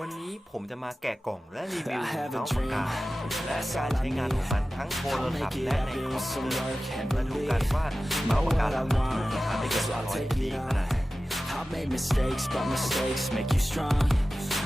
วันนี้ผมจะมาแกะกล่องและรีวิว I have a เมาส์ปากกา dream และ That's การ all I ใช้งานของมันทั้งโทรศัพท์และในคอมพิวเตอร์มาดูกันว่าเมาส์ปากกาเหล่านี้ราคาไม่เกินร้อยดีขนาดไหน I've made mistakes, but mistakes make you strong.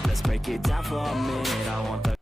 Let's break it down for a minute. I want the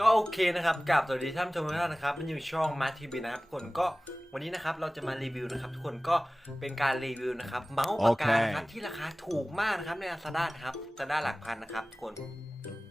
ก็โอเคนะครับกับสวัสดีท่านผู้ชมทุกท่านนะครับ มันอยู่ช่องมาทีวีนะครับทุกคนก็วันนี้นะครับเราจะมารีวิวนะครับทุกคนก็เป็นการรีวิวนะครับเมาส์ปากกาโอเคนะครับที่ราคาถูกมากนะครับในซาด้าครับซาด้าหลักพันนะครับทุกคน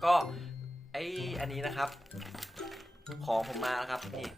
ก็ไออันนี้นะครับ ของผมมานะครับนี่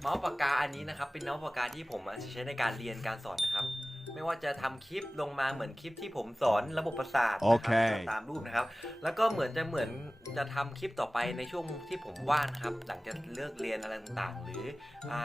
เมาส์ปากกาอันนี้นะครับเป็นเมาส์ปากกาที่ผมอะใช้ในการเรียนการสอนนะครับ ไม่ว่าจะทำคลิปลงมาเหมือนคลิปที่ผมสอนระบบประสาทนะโอเครับตามรูปนะครับ แล้วก็เหมือนจะเหมือนจะทำคลิปต่อไปในช่วงที่ผมว่างนะครับ หลังจากเลิกเรียนอะไรต่างๆ หรืออ่า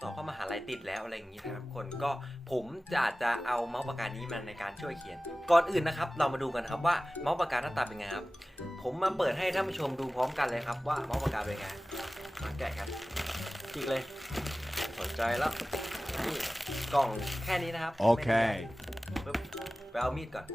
สอบเข้ามหาลัยติดแล้วอะไรอย่างนี้นะครับคนก็ผมจะอาจจะเอาเมาส์ปากกานี้มาในการช่วยเขียน ก่อนอื่นนะครับ เรามาดูกันครับว่าเมาส์ปากกาหน้าตาเป็นไงครับ ผมมาเปิดให้ท่านผู้ชมดูพร้อมกันเลยครับ ว่าเมาส์ปากกาเป็นไงมาแกะกันจิกเลยสนใจแล้ว นี่กล่องแค่นี้นะครับไม่ได้ใหญ่ Okay. ปึ๊บไปเอามีดก่อน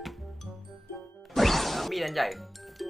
เอามีดอันใหญ่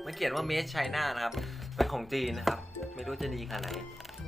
มันเขียนว่าเมสไชน่านะครับ เป็นของจีนนะครับ ไม่รู้จะดีขนาดไหน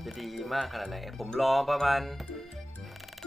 จะดีมากขนาดไหน ผมรอประมาณ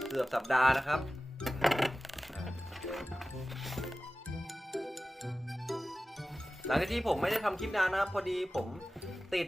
เกือบสัปดาห์นะครับอ่าหลังจากที่ผมไม่ได้ทำคลิปนานนะครับ พอดีผมติด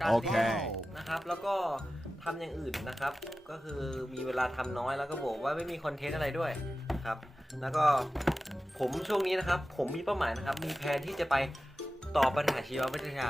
การโอเรีเคยนนะครับ แล้วก็ ทำอย่างอื่นนะครับ ก็คือมีเวลาทำน้อยแล้วก็บอกว่าไม่มีคอนเทนต์อะไรด้วยนะครับ แล้วก็ผมช่วงนี้นะครับ ผมมีเป้าหมายนะครับ มีแผนที่จะไปตอบปัญหาชีววิทยา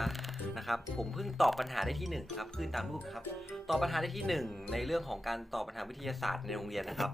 นะครับ ผมเพิ่งตอบปัญหาได้ที่หนึ่งครับขึ้นตามรูปครับตอบปัญหาได้ที่หนึ่งในเรื่องของการตอบปัญหาวิทยาศาสตร์ในโรงเรียนนะครับ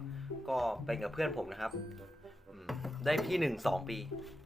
ก็เป็นกับเพื่อนผมนะครับได้ที่หนึ่งสองปี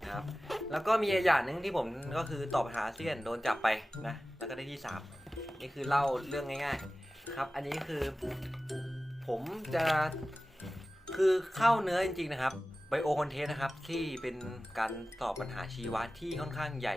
นะครับ แล้วก็มีอย่างหนึ่งที่ผมก็คือตอบปัญหาเซียนโดนจับไปนะแล้วก็ได้ที่สามนี่คือเล่าเรื่องง่าย ๆ ครับ อันนี้คือ ผมจะคือเข้าเนื้อจริง ๆ นะครับไบโอคอนเทนต์นะครับ ที่เป็นการตอบปัญหาชีวะที่ค่อนข้างใหญ่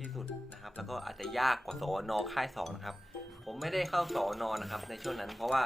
ที่สุดนะครับ แล้วก็อาจจะยากกว่าสอนอค่ายสองนะครับ ผมไม่ได้เข้าสอนอนะครับ ในช่วงนั้นเพราะว่า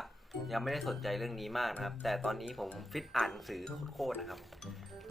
ยังไม่ได้สนใจเรื่องนี้มากนะครับ แต่ตอนนี้ผมฟิตอ่านหนังสือโคตรๆนะครับ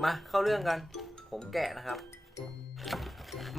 มาเข้าเรื่องกัน ผมแกะนะครับ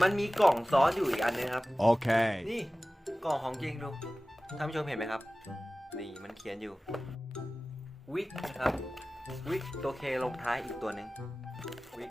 มันมีกล่องซอสอยู่อีกอันนึงครับ Okay. นี่กล่องของจริงดู ท่านผู้ชมเห็นไหมครับ นี่มันเขียนอยู่ วิกนะครับ วิกตัวเคลงท้ายอีกตัวหนึ่งวิก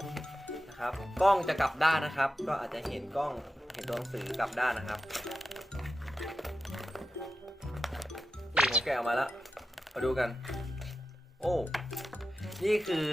นะครับ กล้องจะกลับด้านนะครับ ก็อาจจะเห็นกล้อง เห็นตัวหนังสือกลับด้านนะครับ นี่ผมแกะออกมาแล้ว มาดูกัน โอ้ นี่คือ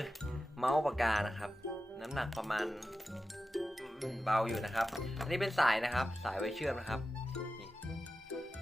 เมาส์ปากกานะครับ น้ำหนักประมาณเบาอยู่นะครับ อันนี้เป็นสายนะครับ สายไว้เชื่อมนะครับ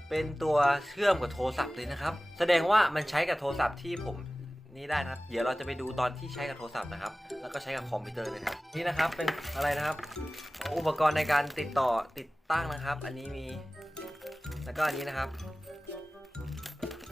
เป็นตัวเชื่อมกับโทรศัพท์เลยนะครับ แสดงว่ามันใช้กับโทรศัพท์ที่ผมนี่ได้นะครับ เดี๋ยวเราจะไปดูตอนที่ใช้กับโทรศัพท์นะครับ แล้วก็ใช้กับคอมพิวเตอร์นะครับ นี่นะครับเป็นอะไรนะครับ อุปกรณ์ในการติดต่อติดตั้งนะครับ อันนี้มี แล้วก็อันนี้นะครับ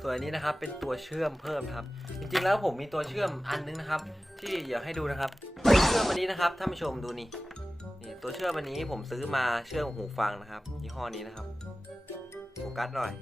ส่วนอันนี้นะครับเป็นตัวเชื่อมเพิ่มครับ จริงๆแล้วผมมีตัวเชื่อมอันนึงนะครับ ที่อยากให้ดูนะครับตัวเชื่อมอันนี้นะครับท่านผู้ชมดูนี่นี่ตัวเชื่อมอันนี้ผมซื้อมาเชื่อมหูฟังนะครับยี่ห้อนี้นะครับ กัสหน่อย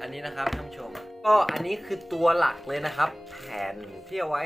อันนี้นะครับท่านผู้ชม ก็อันนี้คือตัวหลักเลยนะครับ แผ่นที่เอาไว้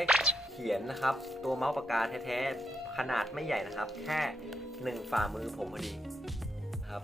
เขียนนะครับ ตัวเมาส์ปากกาแท้ๆขนาดไม่ใหญ่นะครับ แค่หนึ่งฝ่ามือผมพอดีนะครับ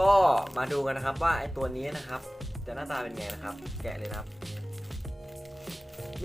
ก็มาดูกันนะครับว่าไอตัวนี้นะครับ จะหน้าตาเป็นไงนะครับ แกะเลยนะครับ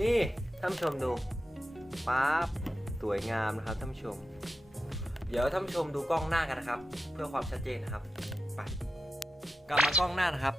นี่ท่านผู้ชมดูปั๊บสวยงามนะครับท่านผู้ชม เดี๋ยวท่านผู้ชมดูกล้องหน้ากันนะครับ เพื่อความชัดเจนนะครับ ไป กลับมากล้องหน้านะครับ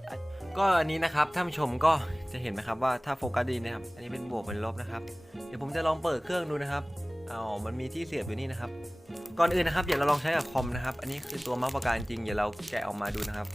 ก็อันนี้นะครับท่านผู้ชมก็จะเห็นไหมครับว่าถ้าโฟกัสดีนะครับ อันนี้เป็นบวกเป็นลบนะครับ เดี๋ยวผมจะลองเปิดเครื่องดูนะครับเอามันมีที่เสียบอยู่นี่นะครับ ก่อนอื่นนะครับเดี๋ยวเราลองใช้กับคอมนะครับ อันนี้คือตัวมาปากกาจริง เดี๋ยวเราแกะออกมาดูนะครับ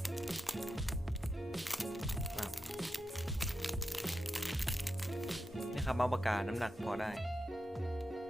นี่ครับมาปากกาน้ำหนักพอได้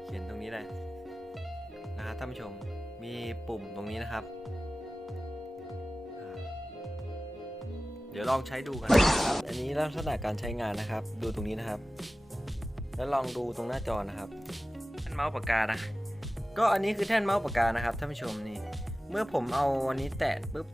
เขียนตรงนี้ได้นะครับท่านผู้ชม มีปุ่มตรงนี้นะครับ เดี๋ยวลองใช้ดูกันนะครับอันนี้ลักษณะการใช้งานนะครับ ดูตรงนี้นะครับ แล้วลองดูตรงหน้าจอนะครับแท่นเมาส์ปากกานะ ก็อันนี้คือแท่นเมาส์ปากกานะครับท่านผู้ชมนี่ เมื่อผมเอาอันนี้แตะปุ๊บ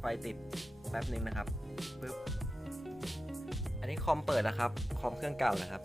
ไฟติดแป๊บหนึ่งนะครับปุ๊บอันนี้คอมเปิดนะครับคอมเครื่องเก่านะครับ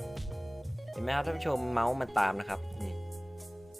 เห็นไหมครับท่านผู้ชมเมาส์มันตามนะครับนี่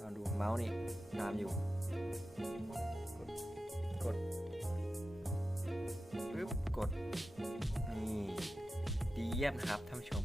ลองดูเมาส์นี่ตามอยู่ ปึ๊บกดนี่ดีเยี่ยมครับท่านผู้ชม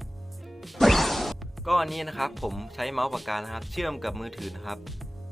ก็อันนี้นะครับผมใช้เมาส์ปากกานะครับ เชื่อมกับมือถือนะครับ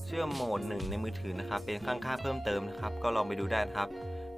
เชื่อมโหมดหนึ่งในมือถือนะครับ เป็นข้างๆเพิ่มเติมนะครับ ก็ลองไปดูได้นะครับ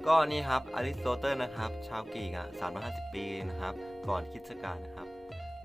ก็นี่ครับอริสโตเติลนะครับ ชาวกรีกอะ350 ปีนะครับ ก่อนคริดสกาลนะครับ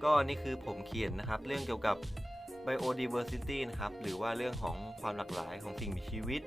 ก็นี่คือผมเขียนนะครับ เรื่องเกี่ยวกับ biodiversity นะครับ หรือว่าเรื่องของความหลากหลายของสิ่งมีชีวิต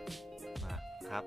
นะครับ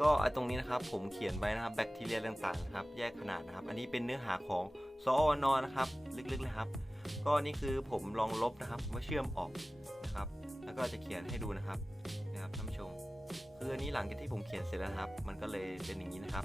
ก็ไอตรงนี้นะครับผมเขียนไว้นะครับแบคทีเรียต่างๆนะครับแยกขนาดนะครับ อันนี้เป็นเนื้อหาของสอวนนะครับลึกๆเลยครับ ก็นี่คือผมลองลบนะครับว่าเชื่อมออกนะครับ แล้วก็จะเขียนให้ดูนะครับนะครับท่านผู้ชมคืออันนี้หลังจากที่ผมเขียนเสร็จแล้วครับ มันก็เลยเป็นอย่างนี้นะครับ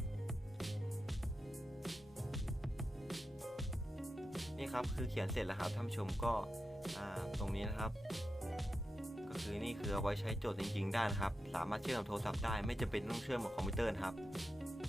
นี่ครับคือเขียนเสร็จแล้วครับท่านผู้ชมก็ตรงนี้นะครับ คือนี่คือเอาไว้ใช้โจทย์จริง ๆ ได้นะครับ สามารถเชื่อมกับโทรศัพท์ได้ไม่จำเป็นต้องเชื่อมกับคอมพิวเตอร์นะครับ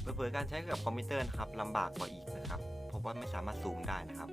เผื่อการใช้กับคอมพิวเตอร์นะครับลำบากกว่าอีกนะครับเพราะว่าไม่สามารถซูมได้นะครับ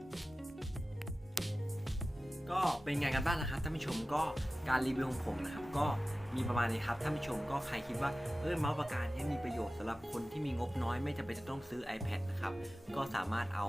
ก็เป็นไงกันบ้างนะครับท่านผู้ชมก็ การรีวิวของผมนะครับก็มีประมาณนี้ครับท่านผู้ชมก็ใครคิดว่าเออเมาส์ปากกาเนี่ยมีประโยชน์สำหรับคนที่มีงบน้อยไม่จำเป็นจะต้องซื้อ iPad นะครับก็สามารถเอา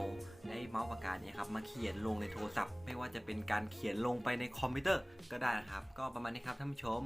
ไอ้เมาส์ปากกาเนี่ยครับมาเขียนลงในโทรศัพท์ ไม่ว่าจะเป็นการเขียนลงไปในคอมพิวเตอร์ก็ได้นะครับ ก็ประมาณนี้ครับท่านผู้ชม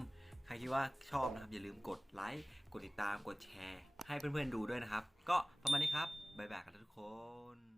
ใครคิดว่าชอบนะครับอย่าลืมกดไลค์กดติดตามกดแชร์ ให้เพื่อนๆดูด้วยนะครับ ก็ประมาณนี้ครับบ๊ายบายกันทุกคน